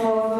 so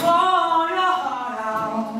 heart out,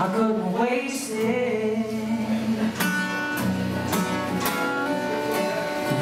I couldn't waste it.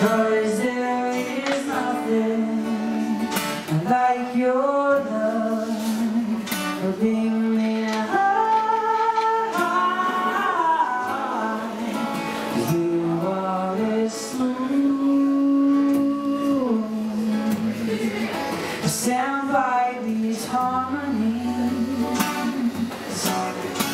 Cause there is nothing like your love for being me high.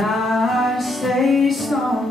I stay strong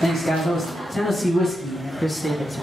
Thanks, guys. That was Tennessee Whiskey and Chris Stapleton.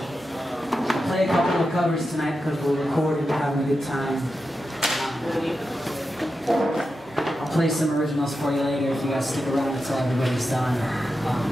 I'll play a couple of covers tonight because we're recording and having a good time. I'll play some originals for you later if you guys stick around until everybody's done. Um,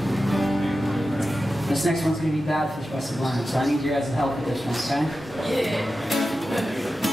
this next one's going to be Badfish by Sublime, so I need your guys' help with this one, okay?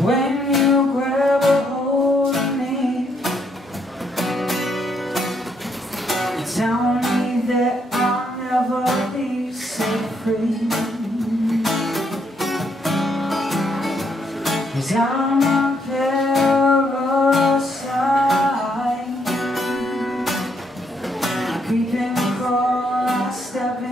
When you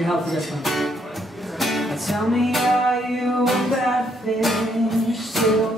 your help for this one. Now tell me, are you a bad fish too?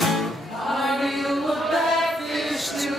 Are you a bad fish too?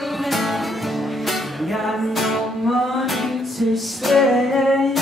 Got no money to spend.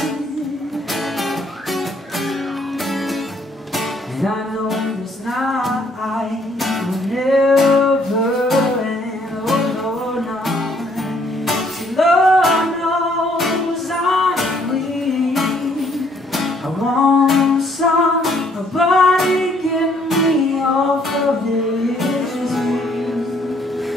And I know this night will never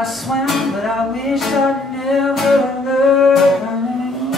I swam, but I wish I'd never learned.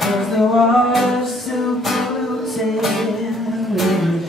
Cause the water's too polluted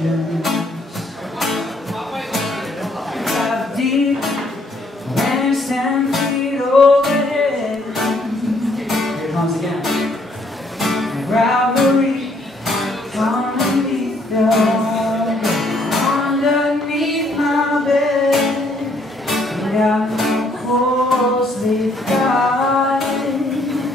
germs. Dive deep it's ten feet overhead.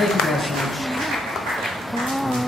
Thank you guys so much.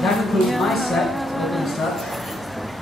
That concludes my set. Opening stuff.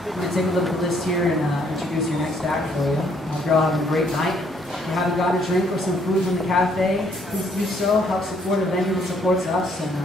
I'm going to take a look at the list here and uh, introduce your next act for you. Hope you're all having a great night. If you haven't got a drink or some food from the cafe, please do so. Help support a venue that supports us. And uh,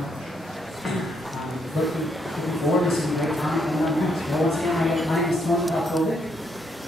um, looking, looking forward to some great time. Well, once again, my name is Tony Palkovic.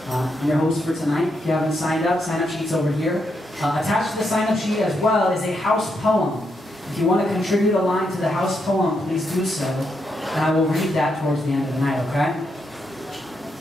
Uh, I'm your host for tonight. If you haven't signed up, sign up sheet's over here. Uh, attached to the sign up sheet as well is a house poem. If you want to contribute a line to the house poem, please do so. And I will read that towards the end of the night, okay?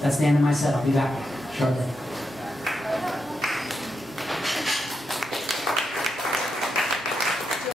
That's the end of my set. I'll be back shortly.